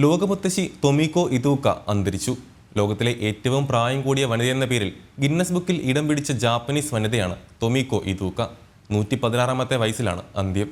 ലോകമുത്തശ്ശി തൊമിക്കോ ഇതൂക്ക അന്തരിച്ചു. ലോകത്തിലെ ഏറ്റവും പ്രായം കൂടിയ വനിതയെന്ന പേരിൽ ഗിന്നസ് ബുക്കിൽ ഇടം പിടിച്ച ജാപ്പനീസ് വനിതയാണ് തൊമിക്കോ ഇതൂക്ക. നൂറ്റി പതിനാറാമത്തെ വയസ്സിലാണ് അന്ത്യം.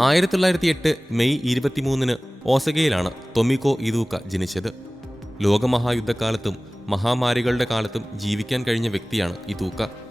ആയിരത്തി തൊള്ളായിരത്തി എട്ട് മെയ് ഇരുപത്തിമൂന്നിന് ഓസകയിലാണ് തൊമിക്കോ ഇതൂക്ക ജനിച്ചത്. ലോകമഹായുദ്ധകാലത്തും മഹാമാരികളുടെ കാലത്തും ജീവിക്കാൻ കഴിഞ്ഞ വ്യക്തിയാണ് ഇതൂക്ക.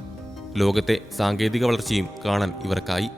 ലോകത്തെ സാങ്കേതിക വളർച്ചയും കാണാൻ ഇവർക്കായി.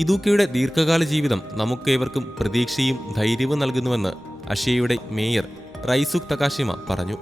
ഇതൂക്കയുടെ ദീർഘകാല ജീവിതം നമുക്കേവർക്കും പ്രതീക്ഷയും ധൈര്യവും നൽകുന്നുവെന്ന് അഷിയയുടെ മേയർ റൈസുക് തകാഷിമ പറഞ്ഞു.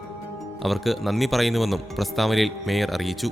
അവർക്ക് നന്ദി പറയുന്നുവെന്നും പ്രസ്താവനയിൽ മേയർ അറിയിച്ചു.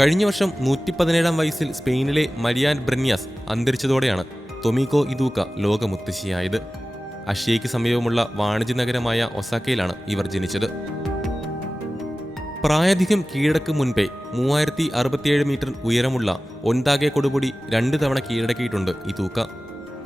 കഴിഞ്ഞ വർഷം നൂറ്റി പതിനേഴാം വയസ്സിൽ സ്പെയിനിലെ മരിയാൻ ബ്രന്യാസ് അന്തരിച്ചതോടെയാണ് തൊമിക്കോ ഇതൂക്ക ലോകമുത്തശ്ശിയായത്. അഷ്യയ്ക്ക് സമീപമുള്ള വാണിജ്യ നഗരമായ ഒസാക്കയിലാണ് ഇവർ ജനിച്ചത്. പ്രായധികം കീഴടക്ക് മുൻപേ മൂവായിരത്തി അറുപത്തിയേഴ് മീറ്റർ ഉയരമുള്ള ഒൻതാകെ കൊടുപൊടി രണ്ട് തവണ കീഴടക്കിയിട്ടുണ്ട് ഈ തൂക്ക.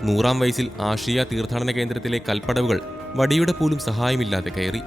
നൂറാം വയസ്സിൽ ആഷിയ തീർത്ഥാടന കേന്ദ്രത്തിലെ കൽപ്പടവുകൾ വടിയുടെ പോലും സഹായമില്ലാതെ കയറി.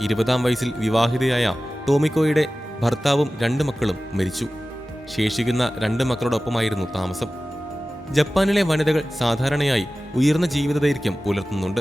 ഇരുപതാം വയസ്സിൽ വിവാഹിതയായ ടോമിക്കോയുടെ ഭർത്താവും രണ്ട് മക്കളും മരിച്ചു. ശേഷിക്കുന്ന രണ്ട് മക്കളോടൊപ്പമായിരുന്നു താമസം. ജപ്പാനിലെ വനിതകൾ സാധാരണയായി ഉയർന്ന ജീവിത ദൈർഘ്യം പുലർത്തുന്നുണ്ട്.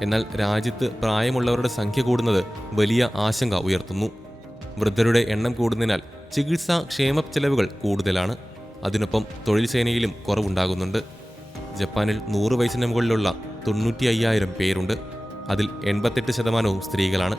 എന്നാൽ രാജ്യത്ത് പ്രായമുള്ളവരുടെ സംഖ്യ കൂടുന്നത് വലിയ ആശങ്ക ഉയർത്തുന്നു. വൃദ്ധരുടെ എണ്ണം കൂടുന്നതിനാൽ ചികിത്സാ ക്ഷേമ ചെലവുകൾ കൂടുതലാണ്. അതിനൊപ്പം തൊഴിൽ സേനയിലും കുറവുണ്ടാകുന്നുണ്ട്. ജപ്പാനിൽ നൂറ് വയസ്സിന് മുകളിലുള്ള തൊണ്ണൂറ്റി അയ്യായിരം പേരുണ്ട്. അതിൽ എൺപത്തെട്ട് ശതമാനവും സ്ത്രീകളാണ്.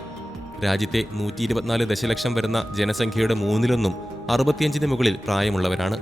രാജ്യത്തെ നൂറ്റി ഇരുപത്തിനാല് ദശലക്ഷം വരുന്ന ജനസംഖ്യയുടെ മൂന്നിലൊന്നും അറുപത്തിയഞ്ചിന് മുകളിൽ പ്രായമുള്ളവരാണ്.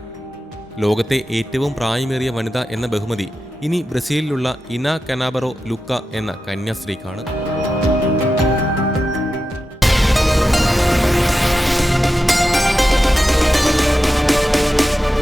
ലോകത്തെ ഏറ്റവും പ്രായമേറിയ വനിത എന്ന ബഹുമതി ഇനി ബ്രസീലിലുള്ള ഇന കനാബറോ ലുക്ക എന്ന കന്യാസ്ത്രീക്കാണ്.